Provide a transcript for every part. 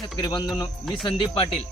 शेतकरी बंधूंनो मी संदीप पाटील.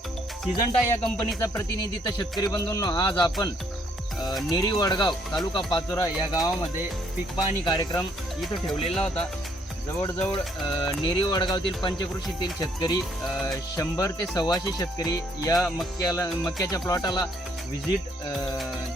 सिजंटा या कंपनीचा प्रतिनिधी तर शेतकरी बंधूंनो आज आपण नेरी वडगाव तालुका पाचोरा या गावामध्ये पीक पाहणी कार्यक्रम इथं ठेवलेला होता. जवळजवळ नेरी वडगावतील पंचकृषीतील शेतकरी शंभर ते सव्वाशे शेतकरी या मक्याला मक्याच्या प्लॉटाला व्हिजिट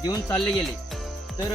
देऊन चालले गेले. तर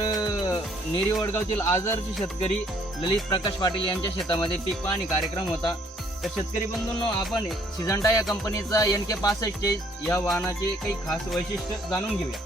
नेरी वडगावतील आजारचे शेतकरी ललित प्रकाश पाटील यांच्या शेतामध्ये पीक पाहणी कार्यक्रम होता. तर शेतकरी बंधूंनो आपण सिजंटा या कंपनीचा एन के पासष्ट या वाहनाचे काही खास वैशिष्ट्य जाणून घेऊया.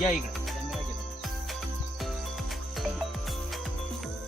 या इकडे.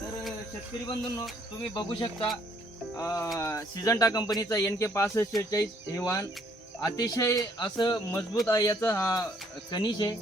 तर शेतकरी बंधूंनो तुम्ही बघू शकता अ, सिजंटा कंपनीचा एन के पासष्ट हे वाहन अतिशय असं मजबूत आहे याचा हा कनिश आहे.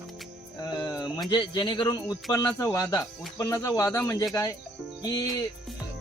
म्हणजे जेणेकरून उत्पन्नाचा वादा उत्पन्नाचा वादा म्हणजे काय? की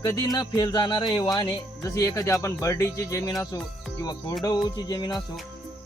कधी न फेल जाणारं हे वाहन आहे. जशी एखादी आपण बर्डीची जमीन असो किंवा कोरडवची जमीन असो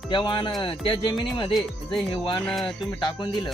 त्या वाहन त्या जमिनीमध्ये जर हे वाहन तुम्ही टाकून दिलं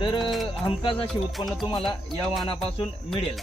तर हमखास असे उत्पन्न तुम्हाला या वाहनापासून मिळेल.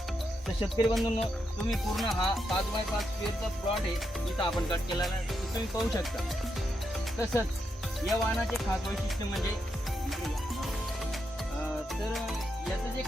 तर शेतकरी बंधूंनो तुम्ही पूर्ण हा पाच बाय पाच स्क्वेअरचा प्लॉट आहे इथं आपण कट केलेला आहे. तुम्ही पाहू शकता. तसंच या वाहनाचे खास वैशिष्ट्य म्हणजे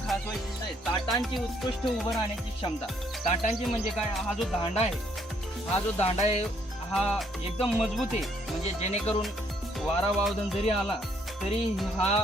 खास वैशिष्ट्य आहे ताटांची उत्कृष्ट उभं राहण्याची क्षमता. ताटांची म्हणजे काय? हा जो दांडा आहे हा जो दांडा आहे हा एकदम मजबूत आहे. म्हणजे जेणेकरून वारा वावधन जरी आला तरी हा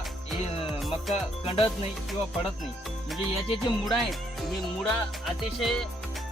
मका कंडत नाही किंवा पडत नाही. म्हणजे याचे जे मुडा आहेत हे मुडा अतिशय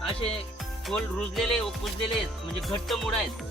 असे खोल रुजलेले व कुजलेले आहेत. म्हणजे घट्ट मुडा आहेत.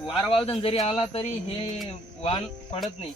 वारा जरी आला तरी हे वाण पडत नाही.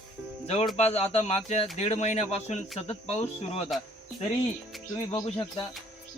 जवळपास आता मागच्या दीड महिन्यापासून सतत पाऊस सुरू होता. तरी तुम्ही बघू शकता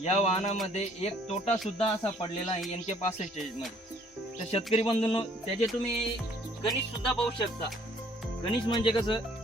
या वाहनामध्ये एक तोटा सुद्धा असा पडलेला आहे एन के पासष्टमध्ये. तर शेतकरी बंधूंनो त्याचे तुम्ही गणित सुद्धा पाहू शकता. गणित म्हणजे कसं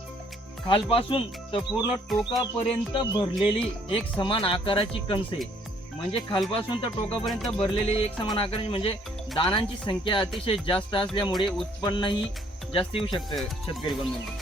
खालपासून तर पूर्ण टोकापर्यंत भरलेली एक समान आकाराची कणसे म्हणजे खालपासून तर टोकापर्यंत भरलेली एक समान आकाराची म्हणजे दानांची संख्या अतिशय जास्त असल्यामुळे उत्पन्नही जास्त येऊ शकतं शेतकरी बंधूंना.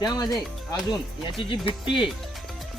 त्यामध्ये अजून याची जी बिट्टी आहे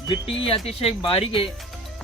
बिट्टी ही अतिशय बारीक आहे.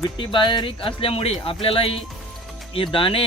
बिट्टी बारीक असल्यामुळे आपल्यालाही हे दाणे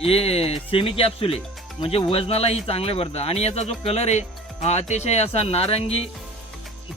हे सेमी कॅप्सूल आहे. म्हणजे वजनालाही चांगले भरतं आणि याचा जो कलर आहे हा अतिशय असा नारंगी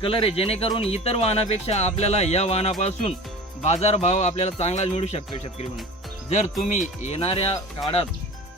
कलर आहे. जेणेकरून इतर वाहनापेक्षा आपल्याला या वाहनापासून बाजारभाव आपल्याला चांगला मिळू शकतो शेतकरी म्हणून. जर तुम्ही येणाऱ्या काळात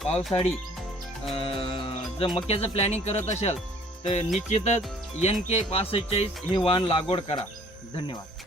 पावसाळी जर मक्याचं प्लॅनिंग करत असाल तर निश्चितच एन के पासष्ट हे वाहन लागवड करा. धन्यवाद.